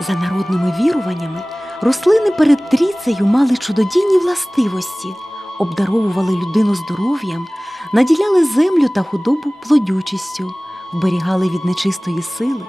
За народними віруваннями, рослини перед трійцею мали чудодійні властивості, обдаровували людину здоров'ям, наділяли землю та худобу плодючістю, вберігали від нечистої сили.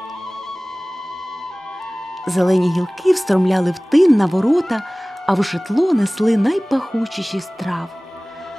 Зелені гілки встромляли в тин на ворота, а в житло несли найпахучіші страв.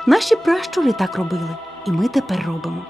Наші пращури так робили, і ми тепер робимо.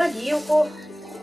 Долівку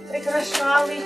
прикрашали.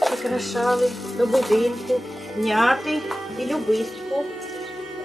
Прикрашали до будинку, няти і любистку.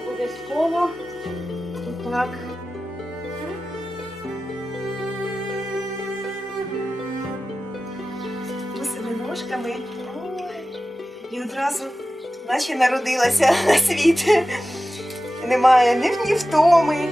Обов'язково так. босими ножками. І одразу наче народилася на світ. Немає ні втоми.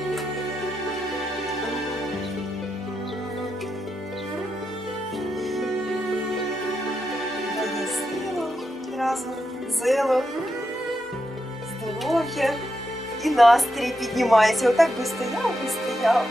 Одразу, зело, здоров'я і настрій піднімається. Отак би стояв, би стояв.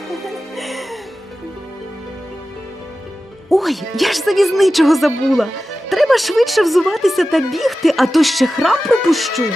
Ой, я ж завізничого забула. Треба швидше взуватися та бігти, а то ще храм пропущу.